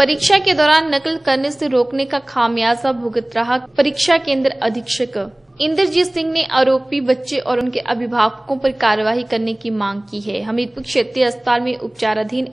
परीक्षा के दौरान नकल करने से रोकने का खामियाजा भुगत रहा परीक्षा केंद्र अधीक्षक। इंद्रजीत सिंह ने आरोपी बच्चे और उनके अभिभावकों पर कार्रवाई करने की मांग की है। हमीरपुर क्षेत्रीय अस्पताल में उपचाराधीन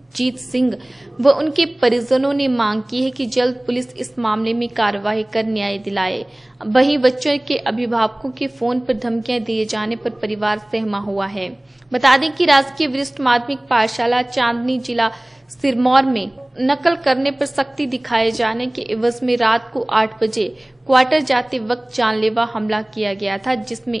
इंद्रजीत सिंह व उनके परिजनों ने मांग की है कि जल्द पुलिस इस मामले में कार्रवाई कर न्याय दिलाए। वहीं बच्चों के अभिभावकों के फ़ोन पर धमकियाँ दिए जाने पर परिवार सहमा हुआ है। बता दें कि राजकीय वरिष्ठ माध्यमिक पाठशाला चांदनी जिला सिरमौर में नकल करने पर सख्ती दिखाए जाने के एवज में रात को आठ बजे क्वार्टर जाते वक्त जानलेवा हमला किया गया था, जिसमें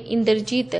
इंद्रजीत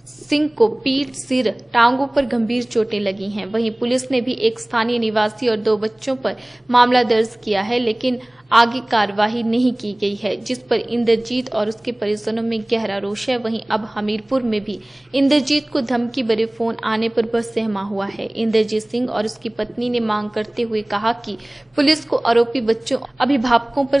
सिंह को पीठ, सिर, टांगों पर गंभीर चोटें लगी हैं। वहीं पुलिस ने भी एक स्थानीय निवासी और दो बच्चों पर मामला दर्ज किया है, लेकिन आगे कार्रवाई नहीं की गई है, जिस पर इंद्रजीत और उसके परिजनों में गहरा रोष है। वहीं अब हमीरपुर में भी इंद्रजीत को धमकी भरे फ़ोन आने पर बस सहमा हुआ है। इंद्रजीत सिंह और उसकी पत्नी ने मांग करते हुए कहा कि पुलिस को आरोपी बच्चों, अभिभावकों पर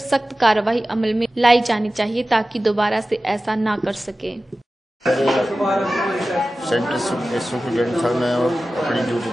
सख्त कार्रवाई अमल में लाई जानी चाहिए ताकि दोबारा से ऐसा ना कर सके। सेंटर सुप्रिटेंडेंट था, मैं और अपनी ड्यूटी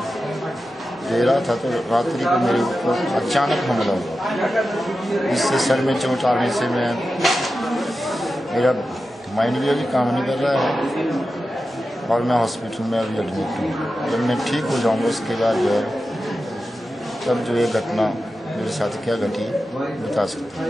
दे रहा था तो रात्रि को मेरे ऊपर अचानक हमला हुआ। इससे सर में चोट आने से मैं मेरा माइंड भी अभी काम नहीं कर रहा है और मैं हॉस्पिटल में अभी एडमिट हूँ। जब मैं ठीक हो जाऊँगा, उसके बाद जो है, तब जो ये घटना मेरे साथ क्या घटी, बता सकता हूँ।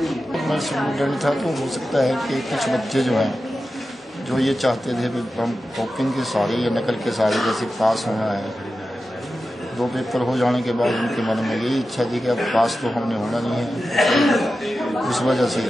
मैं स्टूडेंट था तो हो सकता है कि कुछ बच्चे जो हैं जो ये चाहते थे कि हम टॉपिंग के सारे, या नकल के सारे जैसे पास होना है, दो पेपर हो जाने के बाद उनके मन में यही इच्छा थी कि अब पास तो हमने होना नहीं है। उस वजह से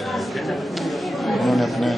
उन्होंने अपने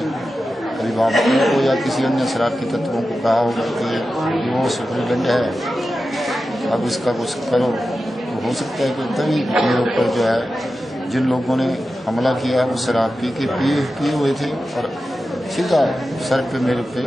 अभिभावकों को या किसी अन्य शराब के तत्वों को कहा होगा कि वो सुप्रिटेंडेंट है, अब इसका कुछ करो। तो हो सकता है कि तभी मेरे ऊपर जो है, जिन लोगों ने हमला किया वो शराब पी के पिए पिए हुए थे और सीधा सर पे मेरे पे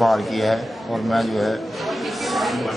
बार किया है और मैं जो है,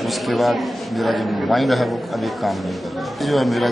उसके बाद मेरा जो माइंड है, वो अभी काम नहीं कर रहा जो है मेरा,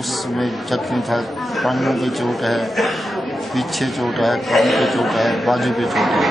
उसमें जख्मी था पानियों पे चोट है, पीछे चोट है, कान पे चोट है, बाजू पे चोट है।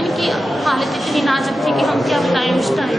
इनकी हालत इतनी नाजुक थी कि हम क्या बताएँ उस टाइम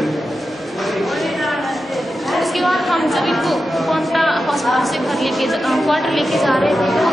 उसके बाद हम जब इनको हॉस्पिटल से घर लेके क्वार्टर लेके जा रहे थे। तो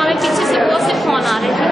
हमें पीछे से बहुत से फ़ोन आ रहे थे।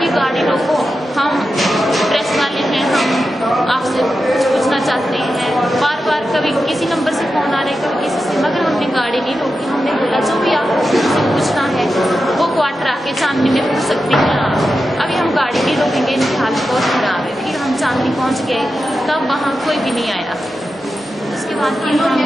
क्वार्टर चांदनी में पूछ सकते हैं आप अभी हम गाड़ी नहीं रोकेंगे इनकी हालत बहुत ख़राब है। फिर हम चांदनी पहुँच गए, तब वहाँ कोई भी नहीं आया। उसके बाद फिर हम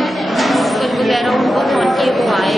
स्कूल वगैरह उनको फ़ोन किए, वो आए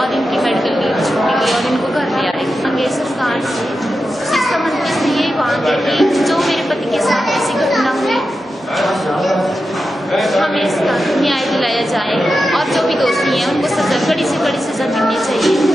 और इनकी मेडिकल लीव छुट्टी की और इनको घर ले आए। आगे सरकार से। इस संबंध में यही बात है कि जो मेरे पति के साथ ऐसी घटना हुई, हमें इसका न्याय दिलाया जाए और जो भी दोषी हैं उनको सजा, कड़ी से कड़ी सजा मिलनी चाहिए।